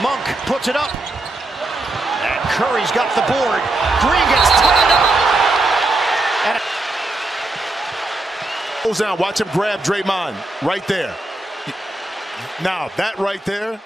Monk puts it up. And Curry's got the board. Green gets tied up. And Goes down. Watch him grab Draymond right there. Now, that right there.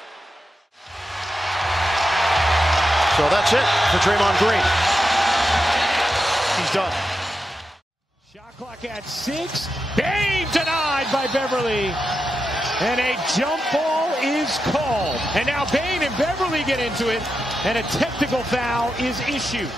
So that's it for Draymond Green. He's done. Shot clock at six. Bane denied by Beverley. And a jump ball is called. And now Bane and Beverley get into it. And a technical foul is issued.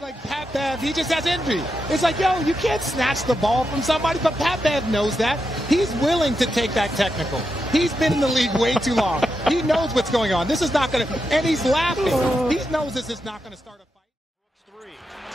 Like Pat Bev, he just has envy. It's like, yo, you can't snatch the ball from somebody, but Pat Bev knows that. He's willing to take that technical. He's been in the league way too long. He knows what's going on. This is not going to, and he's laughing. He knows this is not going to start a fight.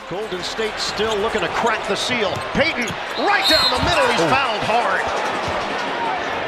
Golden State still looking to crack the seal. Payton right down the middle. He's oh. fouled hard.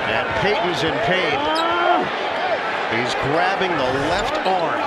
And Payton's in pain. He's grabbing the left arm.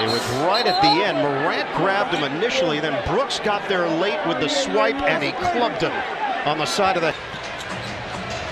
It was right at the end. Morant grabbed him initially, then Brooks got there late with the swipe, and he clubbed him on the side of the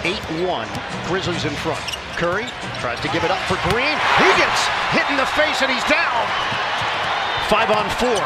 8-1. Grizzlies in front. Curry tries to give it up for Green. He gets hit in the face, and he's down. Five on four.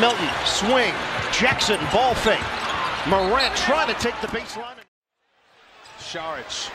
Melton, swing. Jackson, ball fake. Morant trying to take the baseline. Saric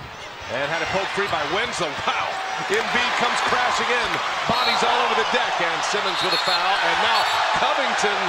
and had it poked free by Winslow. Wow. Embiid comes crashing in. Bodies all over the deck. And Simmons with a foul. And now Covington.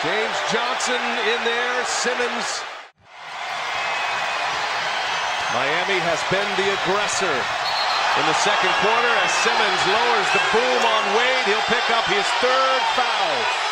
James Johnson in there. Simmons. Miami has been the aggressor in the second quarter as Simmons lowers the boom on Wade. He'll pick up his third foul.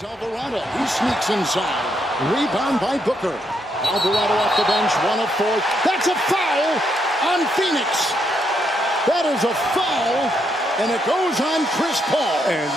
He finds Alvarado. He sneaks inside. Rebound by Booker. Alvarado off the bench, one of four. That's a foul on Phoenix. That is a foul, and it goes on Chris Paul. And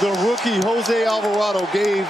the rookie Jose Alvarado gave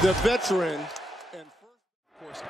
the veteran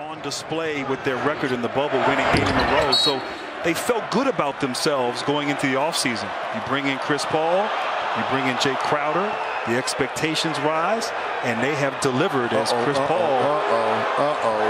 on display with their record in the bubble, winning eight in a row. So they felt good about themselves going into the offseason. You bring in Chris Paul, you bring in Jae Crowder, the expectations rise, and they have delivered as Uh-oh, Chris uh-oh, Paul. Uh-oh, uh-oh.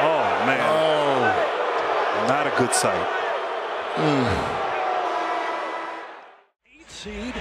Oh, man. Oh. Not a good sight. Hmm. Eight seed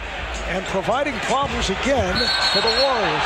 and providing problems again for the Warriors.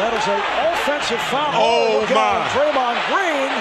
That is an offensive foul. Oh, Look my. out, Draymond Green.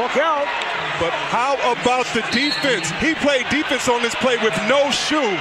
Look out. But how about the defense? He played defense on this play with no shoe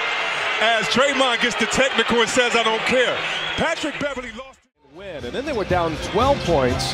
as Draymond gets the technical and says, I don't care. Patrick Beverley lost. win. And then they were down 12 points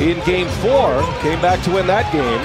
in game four. Came back to win that game.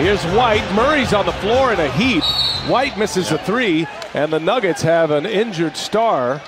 Here's White. Murray's on the floor in a heap. White misses a three, and the Nuggets have an injured star.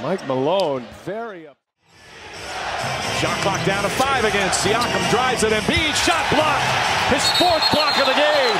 Mike Malone, very up. Shot clock down to five again. Siakam drives it. And Embiid shot block. His fourth block of the game.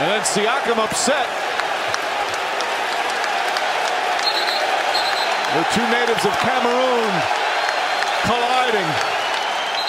And then Siakam upset. The two natives of Cameroon colliding.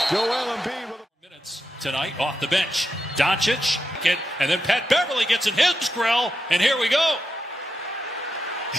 Joel Embiid with a minutes tonight off the bench. Doncic, get, and then Pat Beverley gets in his grill, and here we go.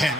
And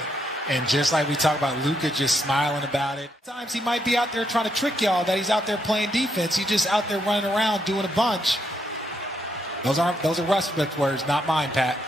and just like we talk about Luka just smiling about it, times he might be out there trying to trick y'all that he's out there playing defense. He's just out there running around doing a bunch. Those aren't those are Westbrook's words, not mine, Pat.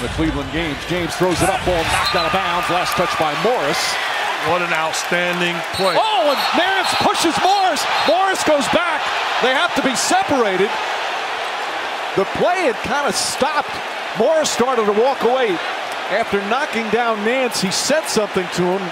Of the Cleveland games. James throws it up, ball knocked out of bounds. Last touch by Morris. What an outstanding play. Oh, and Nance pushes Morris. Morris goes back. They have to be separated. The play had kind of stopped. Morris started to walk away. After knocking down Nance, he said something to him.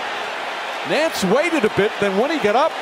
Nance waited a bit, then when he got up,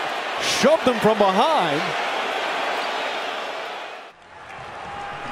shoved him from behind.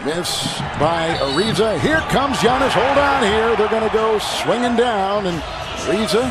Miss by Ariza. Here comes Giannis. Hold on here. They're going to go swinging down. And Ariza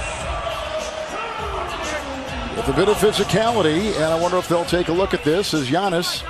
with a bit of physicality. And I wonder if they'll take a look at this as Giannis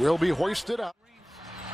will be hoisted up.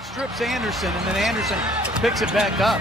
Strips Anderson, and then Anderson picks it back up.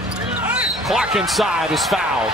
Clark inside is fouled.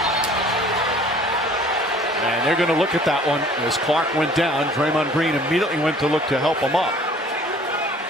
And they're going to look at that one as Clark went down. Draymond Green immediately went to look to help him up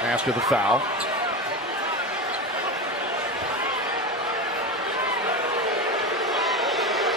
after the foul.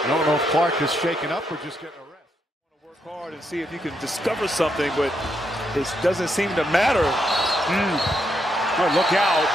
I don't know if Clark is shaken up or just getting a rest. Work hard and see if you can discover something, but it doesn't seem to matter. Mm. Oh, look out.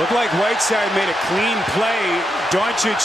Looked like Whiteside made a clean play. Doncic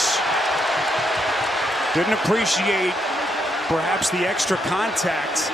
didn't appreciate perhaps the extra contact.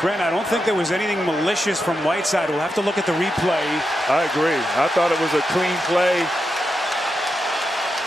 Grant, I don't think there was anything malicious from Whiteside. We'll have to look at the replay. I agree. I thought it was a clean play,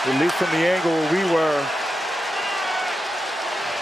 at least from the angle where we were.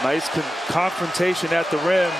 Nice con confrontation at the rim.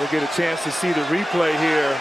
We'll get a chance to see the replay here.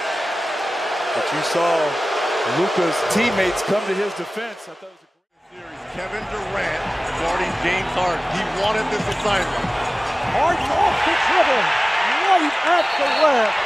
But you saw Luka's teammates come to his defense. I thought it was a series. Kevin Durant guarding James Harden. He wanted this assignment. Harden off the dribble, right at the left.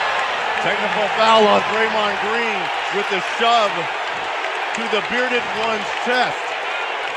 Technical foul on Draymond Green with the shove to the bearded one's chest.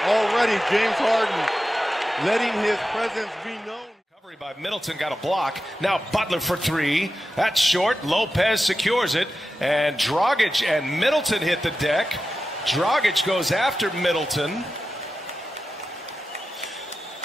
Already James Harden letting his presence be known. Recovery by Middleton got a block. Now Butler for three. That's short. Lopez secures it. And Dragic and Middleton hit the deck. Dragic goes after Middleton.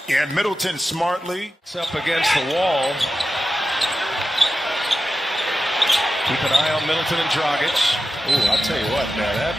And Middleton smartly. It's up against the wall. Keep an eye on Middleton and Dragic. Ooh, I'll tell you what, man, that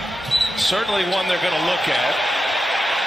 certainly one they're going to look at.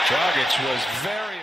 Dragic was very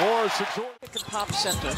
Morris Pick and pop center.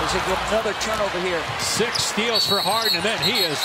Does it another turnover here? Six steals for Harden, and then he is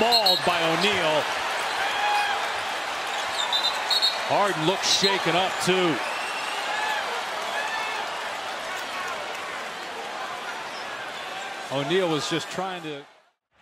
mauled by O'Neal. Harden looks shaken up, too. O'Neal was just trying to.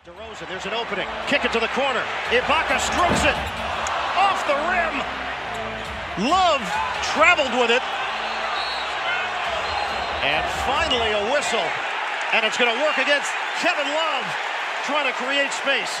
DeRozan, there's an opening. Kick it to the corner. Ibaka strokes it. The rim. Love traveled with it. And finally a whistle. And it's going to work against Kevin Love trying to create space.